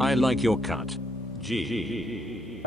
I like your cut. Gee.